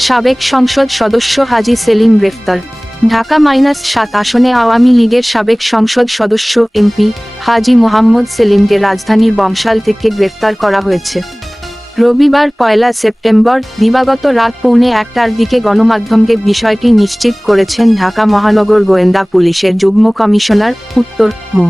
সাবেক সংসদ সদস্য হাজি সেলিম গ্রেফতার। ঢাকা মাইনাস সাত আসনে আওয়ামী লীগের সাবেক সংসদ সদস্য এমপি হাজি মোহাম্মদ সেলিমকে রাজধানীর বংশাল থেকে গ্রেফতার করা হয়েছে। রবিবার পয়লা সেপ্টেম্বর দিবাগত রাত পৌনে একটার দিকে গণমাধ্যমকে বিষয়টি নিশ্চিত করেছেন ঢাকা মহানগর গোয়েন্দা পুলিশের যুগ্ম কমিশনার উত্তর মো।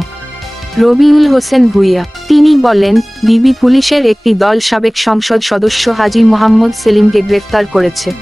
রবিউল হোসেন ভুইয়া। তিনি বলেন ডিবি পুলিশের একটি দল সাবেক সংসদ সদস্য হাজি মোহাম্মদ সেলিমকে গ্রেফতার করেছে।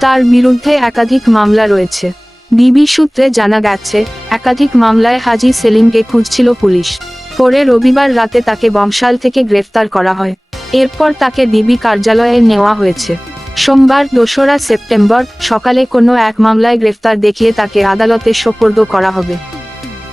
তার বিরুদ্ধে একাধিক মামলা রয়েছে। ডিবি সূত্রে জানা গেছে, একাধিক মামলায় হাজি সেলিমকে খুঁজছিল পুলিশ। পরে রবিবার রাতে তাকে বংশাল থেকে গ্রেফতার করা হয়। এরপর তাকে ডিবি কার্যালয়ে নেওয়া হয়েছে। সোমবার দোসরা সেপ্টেম্বর সকালে কোনো এক মামলায় গ্রেফতার দেখিয়ে তাকে আদালতে সোপর্দ করা হবে।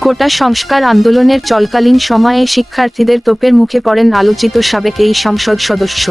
কোটা সংস্কার আন্দোলনের চলকালীন সময়ে শিক্ষার্থীদের তোপের মুখে পড়েন আলোচিত সাবেক এই সংসদ সদস্য।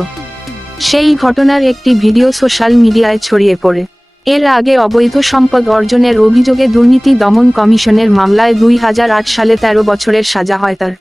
সেই ঘটনার একটি ভিডিও সোশ্যাল মিডিয়ায় ছড়িয়ে পড়ে। এর আগে অবৈধ সম্পদ অর্জনের অভিযোগে দুর্নীতি দমন কমিশনের মামলায় দুই হাজার আট সালে তেরো বছরের সাজা হয় তার।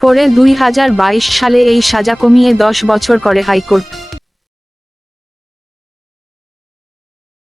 পরে দুই হাজার বাইশ সালে এই সাজা কমিয়ে দশ বছর করে হাইকোর্ট।